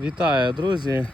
Вітаю, друзі!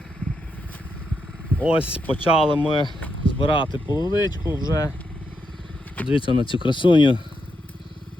Ось почали ми збирати полуничку вже. Подивіться на цю красуню.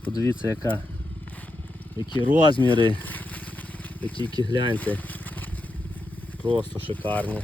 Подивіться, яка, які розміри. Ви тільки гляньте. Просто шикарні.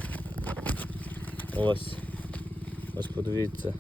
Ось. Ось подивіться.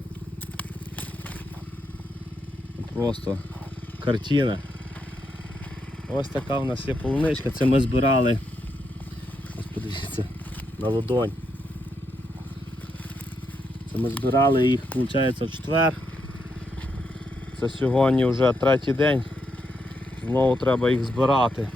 Просто картина. Ось така в нас є полуничка. Це ми збирали. Подивіться, на ладонь. Це ми збирали їх, виходить, в четвер. Це сьогодні вже третій день. Знову треба їх збирати.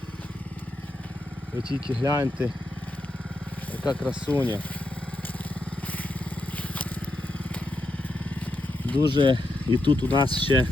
Ви тільки гляньте, яка красуня. Дуже і тут у нас ще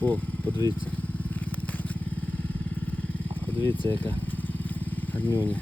о, подивіться. Подивіться яка гарнюня.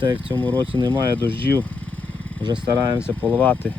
Так як в цьому році немає дощів, вже стараємося поливати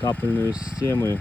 капельною системою.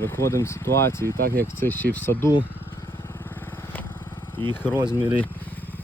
Виходимо з ситуації, так як це ще й в саду, їх розміри,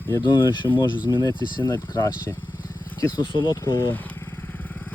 я думаю, що може змінитися навіть краще. Тісто солодкого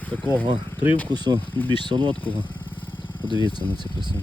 такого привкусу, більш солодкого. Подивіться на це красиво.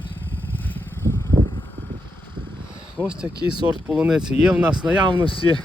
Ось такий сорт полуниці. Є в нас наявності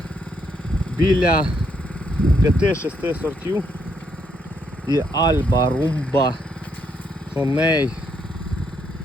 біля 5-6 сортів. Є Альба, Румба, Хоней,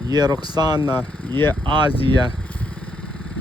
є Роксана, є Азія,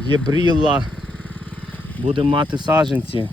є Брілла. Будемо мати саджанці.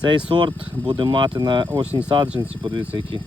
Цей сорт буде мати на осінь саджанці, подивіться які.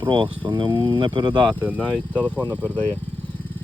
Просто не передати, навіть телефон не передає.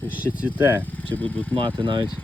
І ще цвіте, чи будуть мати навіть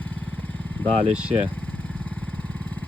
далі ще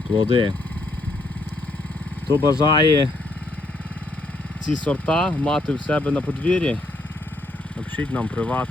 плоди. Хто бажає ці сорта мати в себе на подвір'ї, напишіть нам приват.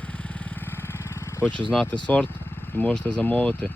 Хочу знати сорт і можете замовити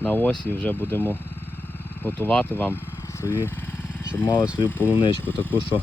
на осінь, вже будемо готувати вам свої, щоб мали свою полуничку, таку що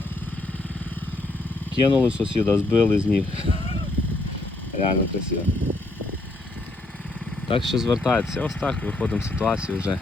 кинули сусіда, збили з ніг. Реально красиво. Так що звертайтеся, ось так виходимо з ситуації вже.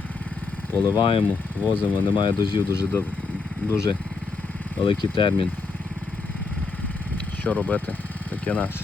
Поливаємо, возимо, немає дождів дуже, дуже великий термін. Що робити? Таке наше.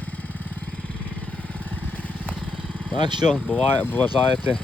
Так що буває, бажаєте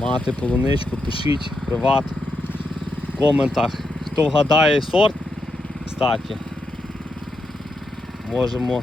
мати полуничку, пишіть приват в коментах. Хто вгадає сорт, кстати, можемо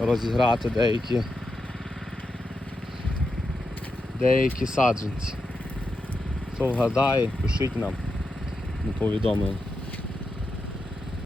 розіграти деякі деякі саджанці. Хто вгадає, пишіть нам, ми повідомимо.